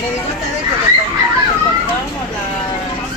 Le digo a ustedes que le, com- le compramos las...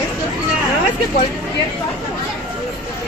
Estos, mira. No, es que cualquier cosa.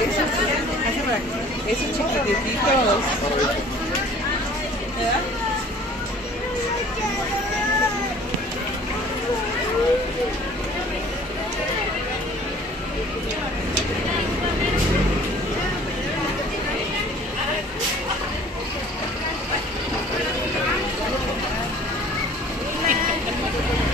Esos. Esos chiquititos. ¿Verdad?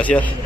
Gracias.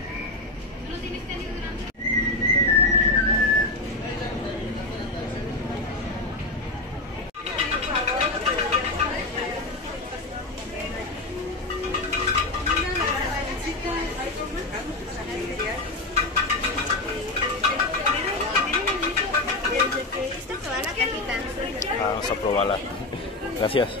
Gracias.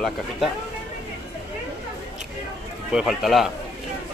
La cajeta. Puede faltar la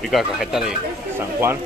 rica cajeta de San Juan.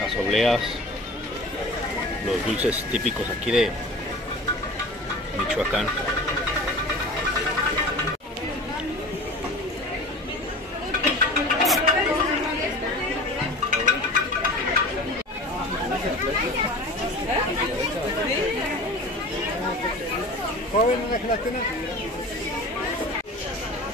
Las obleas. Los dulces típicos aquí de Michoacán.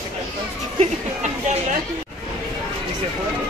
se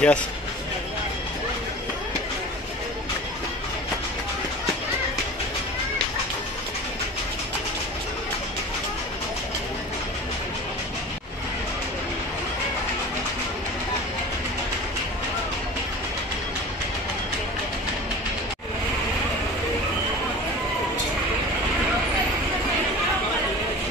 Yes.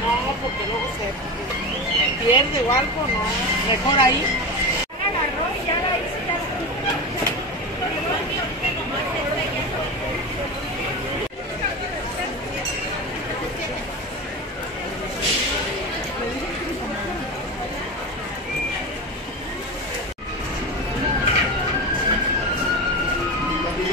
No, porque luego se pierde o algo, no. Mejor ahí. Pues ahí nomás pasa carita.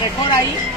Mejor ahí.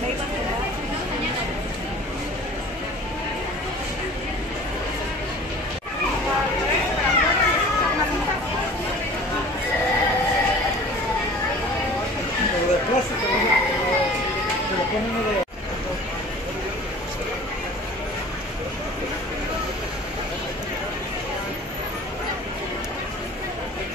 May